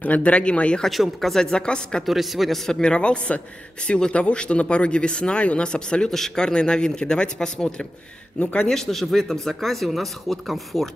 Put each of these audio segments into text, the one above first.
Дорогие мои, я хочу вам показать заказ, который сегодня сформировался в силу того, что на пороге весна, и у нас абсолютно шикарные новинки. Давайте посмотрим. Ну, конечно же, в этом заказе у нас ход комфорт.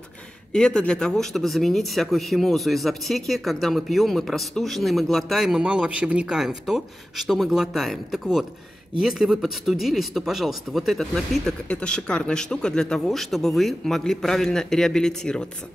И это для того, чтобы заменить всякую химозу из аптеки. Когда мы пьем, мы простужены, мы глотаем, мы мало вообще вникаем в то, что мы глотаем. Так вот, если вы подстудились, то, пожалуйста, вот этот напиток – это шикарная штука для того, чтобы вы могли правильно реабилитироваться.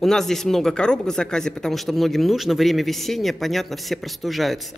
У нас здесь много коробок в заказе, потому что многим нужно. Время весеннее, понятно, все простужаются.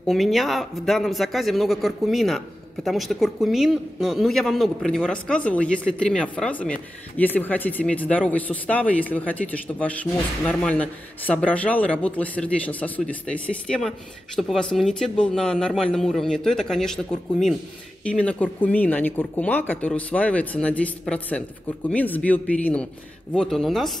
У меня в данном заказе много куркумина – Потому что куркумин, ну, ну, я вам много про него рассказывала, если тремя фразами, если вы хотите иметь здоровые суставы, если вы хотите, чтобы ваш мозг нормально соображал и работала сердечно-сосудистая система, чтобы у вас иммунитет был на нормальном уровне, то это, конечно, куркумин. Именно куркумин, а не куркума, который усваивается на 10%. Куркумин с биоперином. Вот он у нас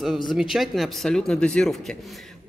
в замечательной абсолютно дозировке.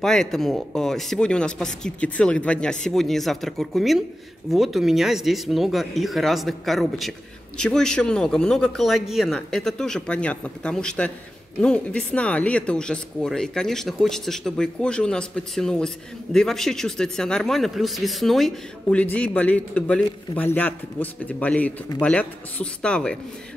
Поэтому э, сегодня у нас по скидке целых два дня, сегодня и завтра куркумин. Вот у меня здесь много их разных коробочек. Чего еще много? Много коллагена. Это тоже понятно, потому что ну, весна, лето уже скоро, и, конечно, хочется, чтобы и кожа у нас подтянулась, да и вообще чувствовать себя нормально, плюс весной у людей болеют, болеют, болят, господи, болеют, болят суставы.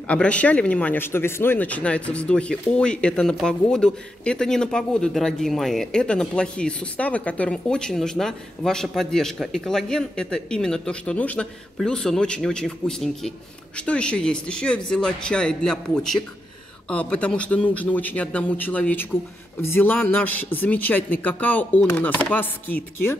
Обращали внимание, что весной начинаются вздохи, ой, это на погоду, это не на погоду, дорогие мои, это на плохие суставы, которым очень нужна ваша поддержка. И коллаген – это именно то, что нужно, плюс он очень-очень вкусненький. Что еще есть? Еще я взяла чай для почек – потому что нужно очень одному человечку. Взяла наш замечательный какао, он у нас по скидке.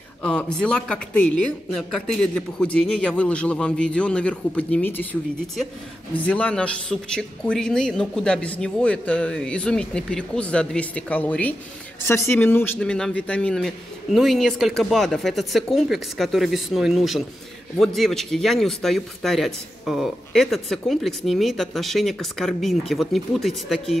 А, взяла коктейли, э, коктейли для похудения, я выложила вам видео, наверху поднимитесь, увидите. Взяла наш супчик куриный, но куда без него, это изумительный перекус за 200 калорий со всеми нужными нам витаминами. Ну и несколько БАДов. Это С-комплекс, который весной нужен. Вот, девочки, я не устаю повторять. Э, этот С-комплекс не имеет отношения к аскорбинке. Вот не путайте такие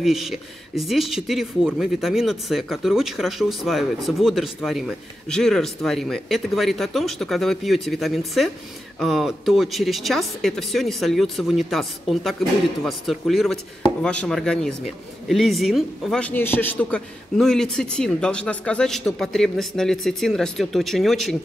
вещи. Здесь четыре формы витамина С, которые очень хорошо усваиваются. Водорастворимые, жирорастворимые. Это говорит о том, что когда вы пьете витамин С, э, то через час это все не сольется в унитаз. Он так и будет у вас циркулировать в вашем организме. Лизин – важнейшая штука. Ну и лецитин. Должна сказать, что потребность на лецитин растет очень-очень.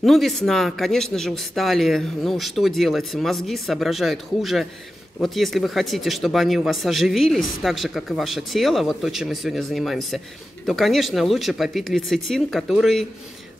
Ну, весна, конечно же, устали. Ну, что делать? Мозги соображают хуже. Вот если вы хотите, чтобы они у вас оживились, так же, как и ваше тело, вот то, чем мы сегодня занимаемся, то, конечно, лучше попить лецитин, который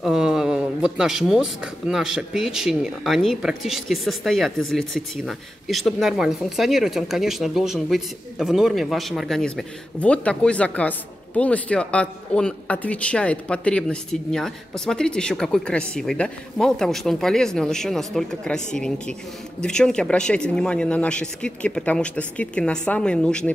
э, вот наш мозг, наша печень, они практически состоят из лецитина. И чтобы нормально функционировать, он, конечно, должен быть в норме в вашем организме. Вот такой заказ – полностью от, он отвечает потребности дня. Посмотрите еще, какой красивый, да? Мало того, что он полезный, он еще настолько красивенький. Девчонки, обращайте внимание на наши скидки, потому что скидки на самые нужные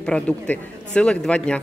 продукты. Целых два дня.